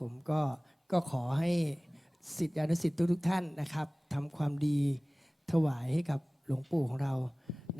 ผมก็ก็ขอให้สิทธิอนุสิทธิ์ทุกๆท่านนะครับทำความดีถวายให้กับหลวงปู่ของเรา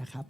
นะครับ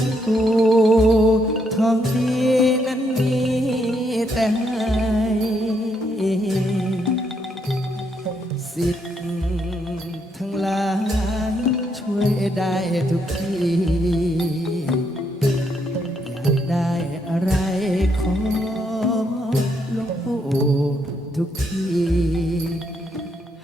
หลวงปู่ทองดีนั้นมีแต่ให้สิทธิ์ทั้งหลายช่วยได้ทุกทีอยากได้อะไรขอหลวงปู่ทุกที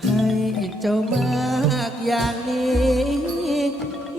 ให้เจ้ามากอย่างนี้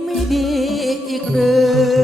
ไม่ดีอีกหรือ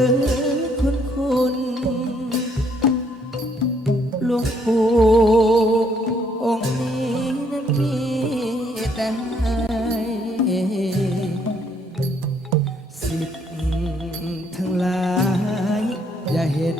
อย่าเห็น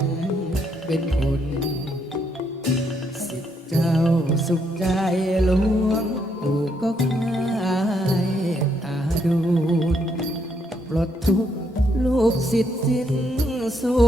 เป็นบุญสิทธิ์เจ้าสุขใจหลวงปู่ก็คลายอาดูนปลดทุกลูกสิทธิ์สิ้นสู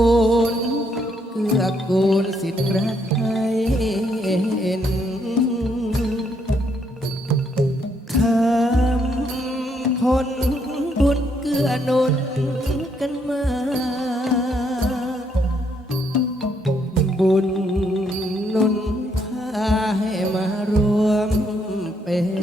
ญเกื้อกูลสิทธิ์รักให้เห็น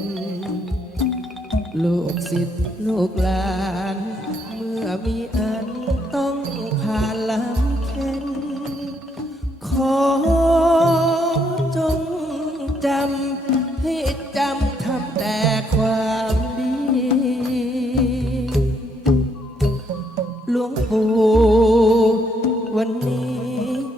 น ลูกศิษย์ลูกหลาน เมื่อมีอันต้องผ่านลำเข็นขอจงจำ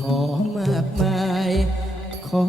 ขอมากมาย ขอ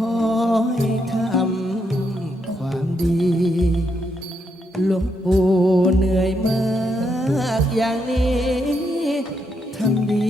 ให้ทำความดีหลวงปู่เหนื่อยมากอย่างนี้ทำดี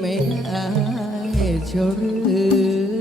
ไม่ได้เชียวหรือ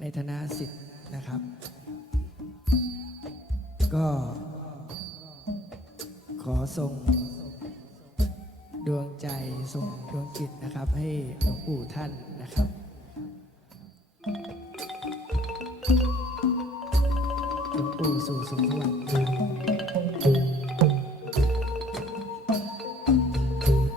ในฐานะสิทธิ์ นะครับ ก็ขอส่งดวงใจส่งดวงจิตนะครับ ให้หลวงปู่ท่านนะครับหลวงปู่สู่สมสวรรค์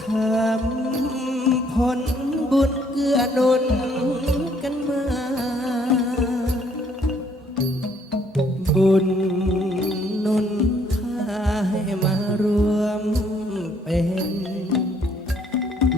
ทำผลบุญเกื้อหนุน ให้มารวมเป็น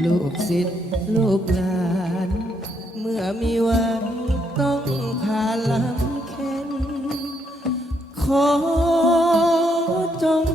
ลูกศิษย์ลูกหลาน เมื่อมีวันต้องผ่านลำเข็นขอจง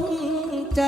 จ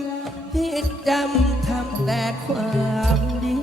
ำให้จำทำแต่ความดี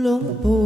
หลวงปู่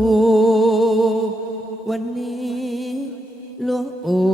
วันนี้ หลวงปู่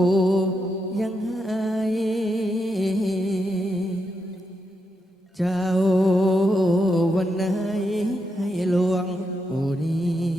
ยังให้เจ้าวันไหนให้หลวงปู่นี้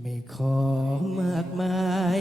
ไม่ขอมากมาย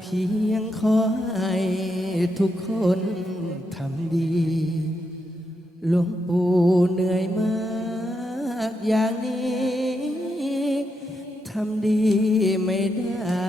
เพียงขอให้ทุกคนทำดี หลวงปู่เหนื่อยมากอย่างนี้ำดีไม่ได้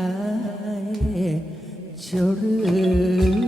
เชียวหรือ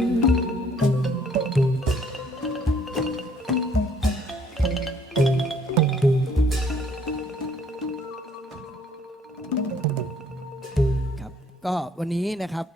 ก็วันนี้นะครับ